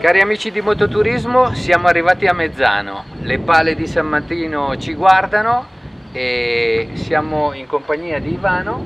Cari amici di mototurismo, siamo arrivati a Mezzano. Le pale di San Martino ci guardano e siamo in compagnia di Ivano,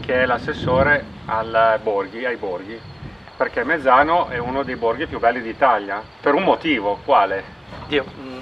che è l'assessore ai borghi, ai borghi, perché Mezzano è uno dei borghi più belli d'Italia, per un motivo, quale? Dio, mm,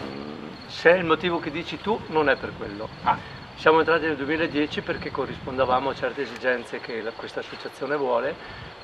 se è il motivo che dici tu, non è per quello. Ah. Siamo entrati nel 2010 perché corrispondavamo a certe esigenze che la, questa associazione vuole,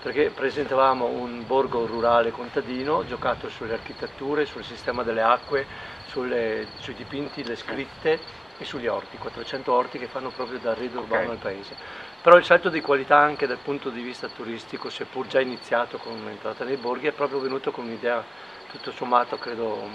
perché presentavamo un borgo rurale contadino giocato sulle architetture, sul sistema delle acque, sulle, sui dipinti, le scritte e sugli orti, 400 orti che fanno proprio da arredo urbano Ok. al paese. Però il salto di qualità anche dal punto di vista turistico, seppur già iniziato con un'entrata nei borghi, è proprio venuto con un'idea tutto sommato credo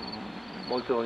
molto,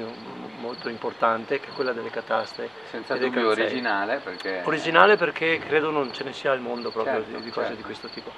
molto importante, che è quella delle cataste senza dubbio originale perché... Originale perché credo non ce ne sia al mondo proprio Certo, di, di cose certo. di questo tipo.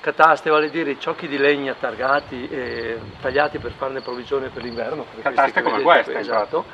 Cataste, vale a dire i ciocchi di legna targati e tagliati per farne provvigione per l'inverno. Cataste come queste, qui, Esatto.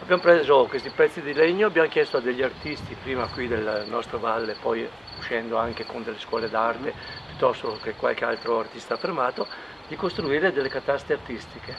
Abbiamo preso questi pezzi di legno, abbiamo chiesto a degli artisti, prima qui del nostro valle, poi uscendo anche con delle scuole d'arte, piuttosto che qualche altro artista affermato, di costruire delle cataste artistiche.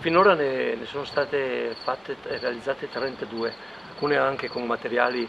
Finora ne, ne sono state fatte e realizzate 32, alcune anche con materiali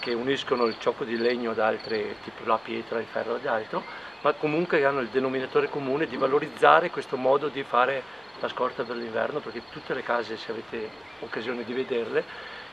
che uniscono il ciocco di legno ad altre, tipo la pietra, il ferro ed altro, ma comunque hanno il denominatore comune di valorizzare questo modo di fare la scorta per l'inverno, perché tutte le case, se avete occasione di vederle,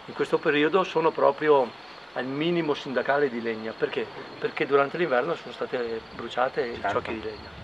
in questo periodo sono proprio al minimo sindacale di legna. Perché? Perché durante l'inverno sono state bruciate i Certo. ciocchi di legna.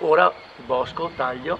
Ora il bosco, taglio,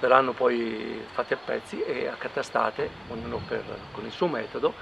verranno poi fatti a pezzi e accatastate, ognuno per- con il suo metodo,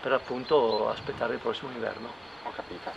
per appunto aspettare il prossimo inverno. Ho capito.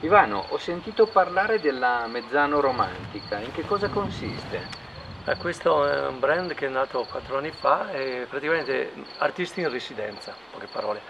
Ivano, ho sentito parlare della Mezzano romantica, in che cosa consiste? Eh, questo è un brand che è nato quattro anni fa e praticamente artisti in residenza, in poche parole.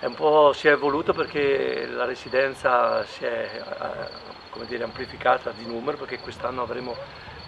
È un po', si è evoluto perché la residenza si è eh, dire, amplificata di numero perché quest'anno avremo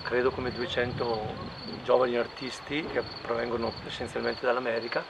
credo come 200 giovani artisti che provengono essenzialmente dall'America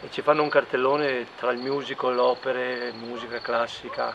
e ci fanno un cartellone tra il musical, opere, musica classica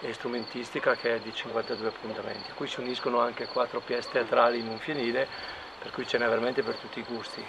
e strumentistica che è di 52 appuntamenti, a cui si uniscono anche quattro pièce teatrali in un fienile, per cui ce n'è veramente per tutti i gusti.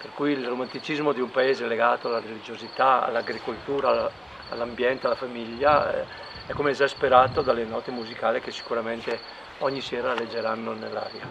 Per cui il romanticismo di un paese legato alla religiosità, all'agricoltura, alla- all'ambiente, alla famiglia eh, è come esasperato dalle note musicali che sicuramente ogni sera leggeranno nell'aria.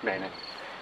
Bene.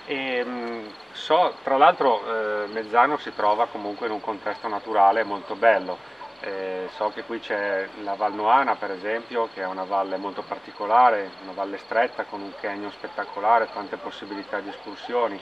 E, mh, so, tra l'altro eh, Mezzano si trova comunque in un contesto naturale molto bello. Eh, so che qui c'è la Val Noana per esempio, che è una valle molto particolare, una valle stretta con un canyon spettacolare, tante possibilità di escursioni,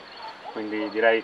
quindi direi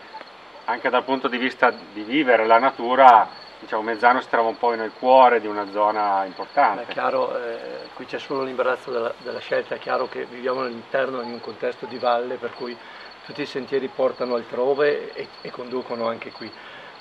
anche dal punto di vista di vivere la natura, diciamo Mezzano si trova un po' nel cuore di una zona importante. è chiaro, eh, qui c'è solo l'imbarazzo della, della scelta, è chiaro che viviamo all'interno di un contesto di valle per cui tutti i sentieri portano altrove e, e conducono anche qui.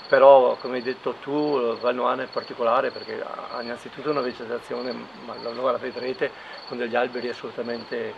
Però come hai detto tu, eh, Val Noana è particolare perché ha innanzitutto una vegetazione, ma la vedrete, con degli alberi assolutamente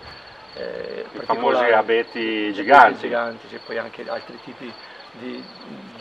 eh, I famosi abeti Abeti giganti. giganti, e poi anche altri tipi di,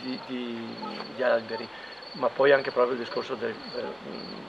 di- di- di alberi, ma poi anche proprio il discorso del,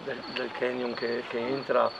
del- del- canyon che, che entra,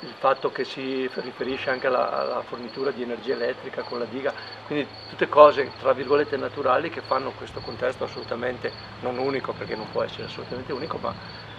il fatto che si riferisce anche alla, alla fornitura di energia elettrica con la diga, quindi tutte cose tra virgolette naturali che fanno questo contesto assolutamente non unico perché non può essere assolutamente unico, ma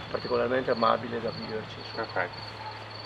particolarmente amabile da viverci. Perfetto.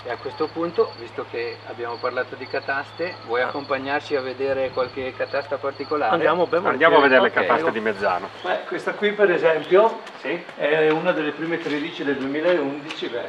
E a questo punto, visto che abbiamo parlato di cataste, vuoi Ah. accompagnarci a vedere qualche catasta particolare? Andiamo, ben Andiamo a vedere le Ok. cataste di Mezzano. Beh, questa qui per esempio Sì? È una delle prime 13 del 2011, beh,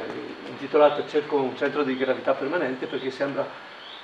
intitolata Cerco un centro di gravità permanente perché sembra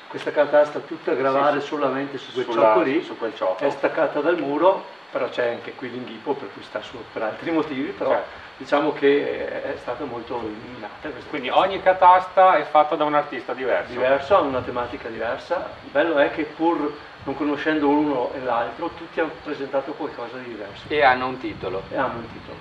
questa catasta tutta a gravare Sì, sì. solamente su quel Sulla- ciocco lì, su quel ciocco. è staccata dal muro, però c'è anche qui l'inghippo per cui sta su per altri motivi, però Certo. Diciamo che è stata molto illuminata questa Quindi ogni catasta è fatta da un artista diverso. diverso, ha una tematica diversa, il bello è che pur non conoscendo l'uno e l'altro, tutti hanno presentato qualcosa di diverso E hanno un titolo. e hanno un titolo.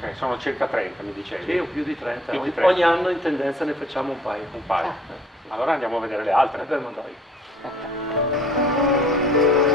Ok, sono circa 30 mi dicevi. Sì, o più di 30. Più di Ogni- 30. Ogni anno in tendenza ne facciamo un paio. Un paio. Eh, Allora andiamo a vedere le altre. per Mondoi.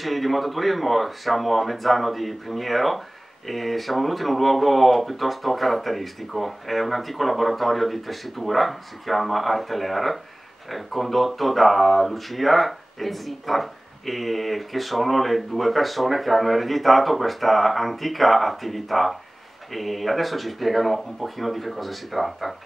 amici di Mototurismo, siamo a Mezzano di Primiero e siamo venuti in un luogo piuttosto caratteristico. È un antico laboratorio di tessitura, si chiama Artelair, eh, condotto da Lucia e Zitta, e che sono le due persone che hanno ereditato questa antica attività e adesso ci spiegano un pochino di che cosa si tratta.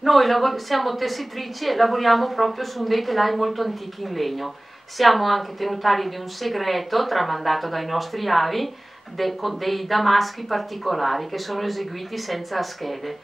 Noi siamo tessitrici e lavoriamo proprio su dei telai molto antichi in legno. Siamo anche tenutari di un segreto tramandato dai nostri avi de, con dei damaschi particolari che sono eseguiti senza schede.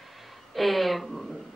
E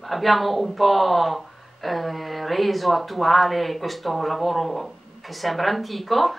abbiamo un po' eh, reso attuale questo lavoro che sembra antico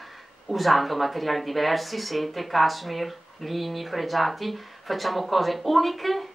usando materiali diversi, sete, cashmere, lini pregiati, facciamo cose uniche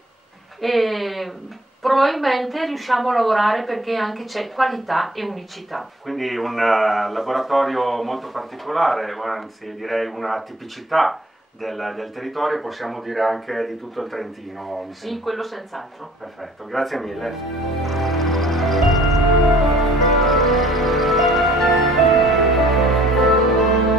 e probabilmente riusciamo a lavorare perché anche c'è qualità e unicità. Quindi un uh, laboratorio molto particolare, anzi direi una tipicità del, del, territorio, possiamo dire anche di tutto il Trentino. sì, quello senz'altro. Perfetto, grazie mille.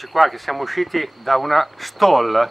Eccoci qua che siamo usciti da una stall,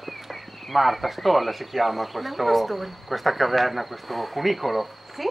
Marta, stall si chiama questo, questa caverna, questo cunicolo. Sì,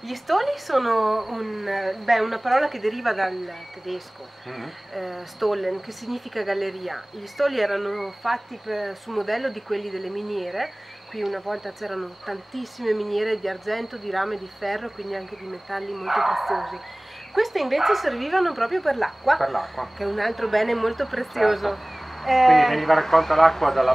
gli stolli sono un, beh, una parola che deriva dal tedesco, mm -hmm. eh, stollen, che significa galleria. Gli stolli erano fatti per, su modello di quelli delle miniere, qui una volta c'erano tantissime miniere di argento, di rame, di ferro, quindi anche di metalli molto preziosi queste invece servivano proprio per l'acqua, per l'acqua. che è un altro bene molto prezioso. Certo. Eh, Quindi veniva raccolta l'acqua dalla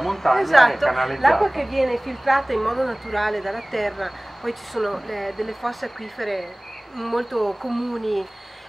montagna esatto, canalizzata. L'acqua che viene filtrata in modo naturale dalla terra, poi ci sono le, delle fosse acquifere molto comuni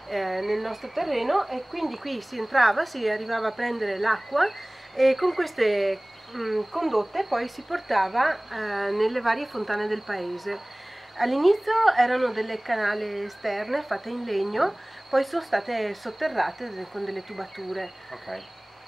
eh, nel nostro terreno e quindi qui si entrava, si arrivava a prendere l'acqua e con queste mh, condotte poi si portava eh, nelle varie fontane del paese. All'inizio erano delle canale esterne fatte in legno, poi sono state sotterrate con delle tubature. Okay.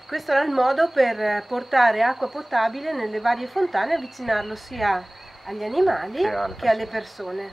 Questo era il modo per portare acqua potabile nelle varie fontane e avvicinarlo sia agli animali che, che alle persone.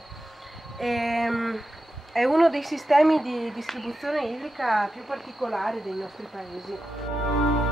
E, ehm, è uno dei sistemi di distribuzione idrica più particolari dei nostri paesi.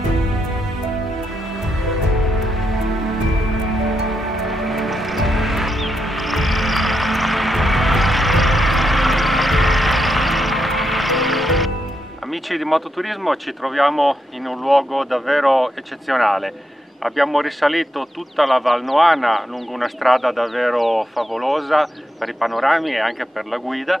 Mototurismo ci troviamo in un luogo davvero eccezionale. Abbiamo risalito tutta la Val Noana lungo una strada davvero favolosa per i panorami e anche per la guida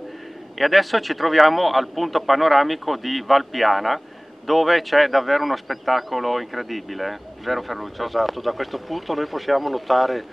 e adesso ci troviamo al punto panoramico di Valpiana dove c'è davvero uno spettacolo incredibile, vero Ferruccio? Esatto, da questo punto noi possiamo notare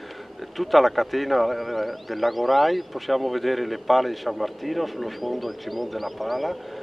tutta la catena eh, del lago Rai, possiamo vedere le pale di San Martino, sullo sfondo il Cimon della Pala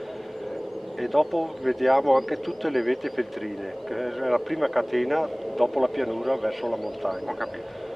e dopo vediamo anche tutte le vette feltrine, che è la prima catena dopo la pianura verso la montagna. Ho capito.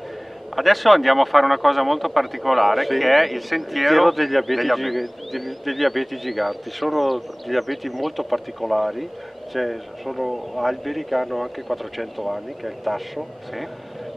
Adesso andiamo a fare una cosa molto particolare sì, che è il sentiero, il degli, abeti degli, abeti. Degli, degli, abeti. giganti. Sono degli abeti molto particolari, cioè, sono alberi che hanno anche 400 anni, che è il tasso. Sì.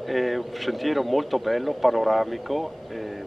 È un sentiero molto bello, panoramico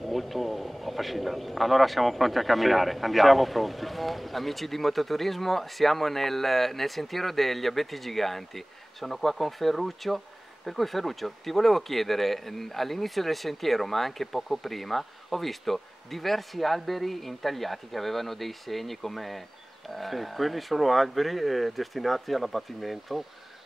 molto affascinante. Allora siamo pronti a camminare, sì, andiamo. Siamo pronti. Amici di mototurismo, siamo nel, nel sentiero degli abeti giganti. Sono qua con Ferruccio, per cui Ferruccio ti volevo chiedere, all'inizio del sentiero ma anche poco prima, ho visto diversi alberi intagliati che avevano dei segni come... Eh... Sì, quelli sono alberi eh, destinati all'abbattimento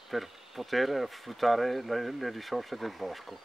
per poter sfruttare le, le risorse del bosco.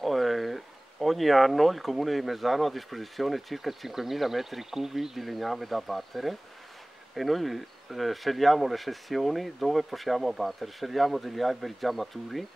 Eh, Ogni anno il Comune di Mezzano ha a disposizione circa 5.000 metri cubi di legname da abbattere e noi eh, scegliamo le sezioni dove possiamo abbattere, scegliamo degli alberi già maturi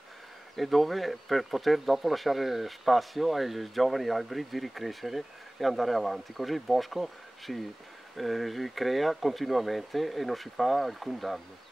e dove per poter dopo lasciare spazio ai giovani alberi di ricrescere e andare avanti, così il bosco si eh, ricrea continuamente e non si fa alcun danno.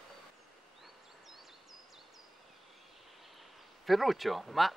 Ferruccio, ma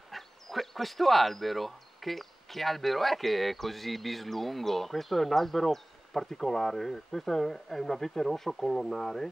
questo albero, che, che, albero è che è così bislungo? Questo è un albero particolare, questo è un abete rosso colonnare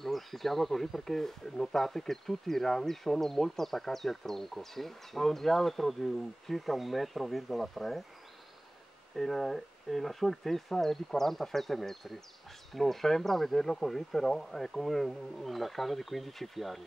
lo si chiama così perché notate che tutti i rami sono molto attaccati al tronco. Sì, sì. Ha un diametro di un- circa un metro, e la, e la sua altezza è di 47 metri. Non sembra vederlo così, però è come un- una casa di 15 piani.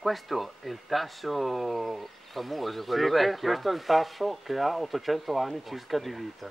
Questo è il tasso famoso, quello Sì, vecchio. questo è il tasso che ha 800 anni circa di vita.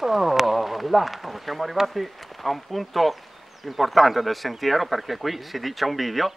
Oh, là. siamo arrivati a un punto importante del sentiero perché qui c'è un bivio,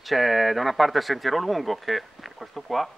c'è da una parte il sentiero lungo che è questo qua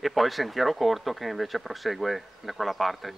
e poi il sentiero corto che invece prosegue da quella parte.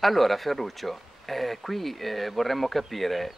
Allora Ferruccio, eh, qui eh, vorremmo capire,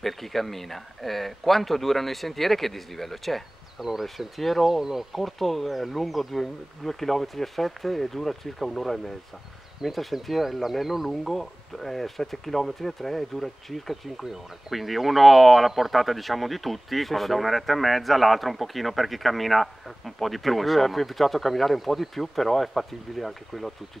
per chi cammina, eh, quanto durano i sentieri e che dislivello c'è. Allora, il sentiero corto è lungo 2 km e 7 dura circa un'ora e mezza, mentre il sentiero, l'anello lungo è 7 km e 3 e dura circa 5 ore. Quindi uno alla portata diciamo di tutti, Sì, quello sì. da un'oretta e mezza, l'altro un pochino per chi cammina un po' di più cui è più abituato a camminare un po' di più, però è fattibile anche quello a tutti.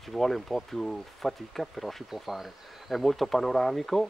Ci vuole un po' più fatica, però si può fare. È molto panoramico.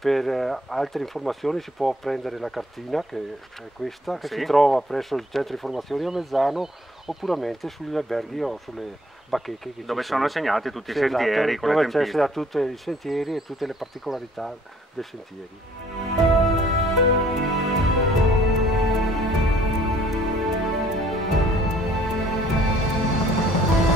Per eh, altre informazioni si può prendere la cartina, che è questa, che Sì. si trova presso il centro informazioni a Mezzano, oppure sugli alberghi o sulle bacheche. Che Dove sono segnati tutti i esatto, sentieri con dove le c'è tutti i sentieri e tutte le particolarità dei sentieri.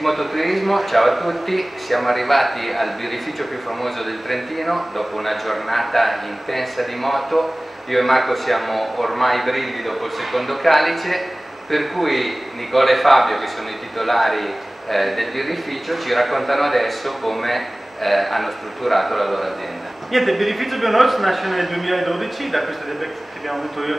Mototurismo, ciao a tutti, siamo arrivati al birrificio più famoso del Trentino dopo una giornata intensa di moto. Io e Marco siamo ormai brilli dopo il secondo calice, per cui Nicola e Fabio, che sono i titolari eh, del birrificio, ci raccontano adesso come eh, hanno strutturato la loro azienda. Niente, il birrificio Bionois nasce nel 2012 da queste idee che abbiamo avuto io e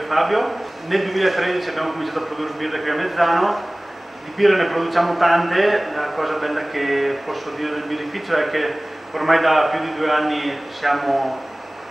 Fabio. Nel 2013 abbiamo cominciato a produrre birre qui a Mezzano. Di birre ne produciamo tante, la cosa bella che posso dire del birrificio è che ormai da più di due anni siamo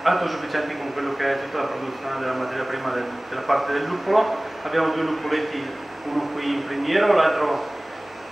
autosufficienti con quello che è tutta la produzione della materia prima del- della parte del luppolo. Abbiamo due luppoletti, uno qui in Primiero, l'altro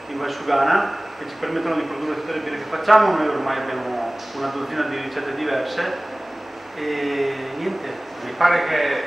in Valsugana, che ci permettono di produrre tutte le birre che facciamo. Noi ormai abbiamo una dozzina di ricette diverse e niente. Mi pare che, eh,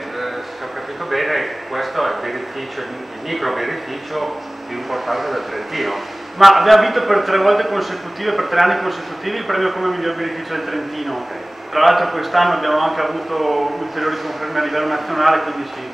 se ho capito bene, questo è il il micro birrificio più importante del Trentino. Ma abbiamo vinto per tre volte consecutive, per tre anni consecutivi, il premio come miglior birrificio del Trentino. Tra l'altro quest'anno abbiamo anche avuto ulteriori conferme a livello nazionale, quindi sì.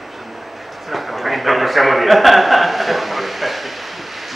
Lo possiamo dire.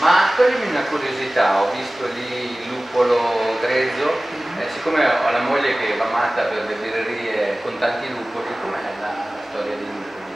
Ma toglimi una curiosità, ho visto lì il luppolo grezzo, eh, siccome ho la moglie che va matta per le birrerie con tanti luppoli, com'è la, la storia dei luppoli?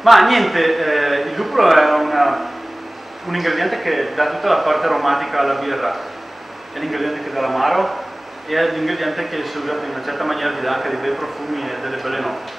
Ma niente, eh, il luppolo è una- un ingrediente che dà tutta la parte aromatica alla birra, è l'ingrediente che dà l'amaro e è l'ingrediente che se usato in una certa maniera ti dà anche dei bei profumi e delle belle note.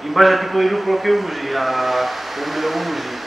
In base al tipo di luppolo che usi, a come lo usi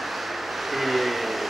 e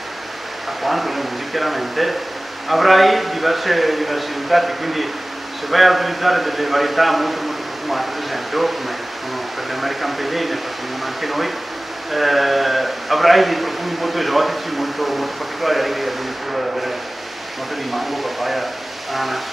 a quanto lo usi chiaramente, avrai diverse- diversi risultati, quindi se vai a utilizzare delle varietà molto molto profumate, ad esempio, come sono per le American Pale Ale, facciamo anche noi, eh, avrai dei profumi molto esotici, molto, molto particolari, che addirittura avere note di mango, papaya, ananas.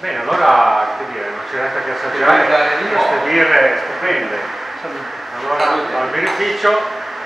Bene, allora che dire, non ci resta che assaggiare queste birre stupende. Salute. Allora Salute. al birrificio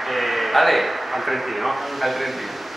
e al Trentino. al Trentino.